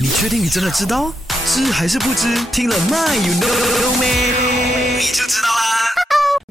你确定你真的知道？知还是不知？听了 My You Know Me，？你就知道啦。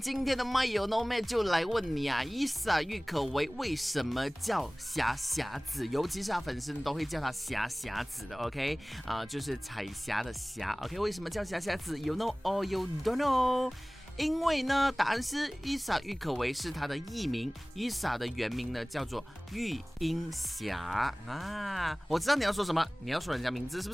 今天的 My You Know Me 就来问你啊，伊莎郁可唯为什么叫霞霞子？尤其是她粉丝都会叫她霞霞子的，OK？啊、就是彩霞的霞，OK？为什么叫霞霞子？You know or you don't know？因为呢，答案是伊莎郁可唯是她的艺名，伊莎的原名呢叫做玉英霞啊。我知道你要说什么，你要说人家名字是不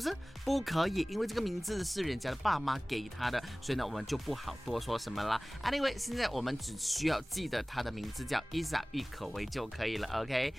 是？不可以，因为这个名字是人家的爸妈给他的，所以呢我们就不好多说什么啦。Anyway，现在我们只需要记得她的名字叫伊莎郁可唯就可以了，OK？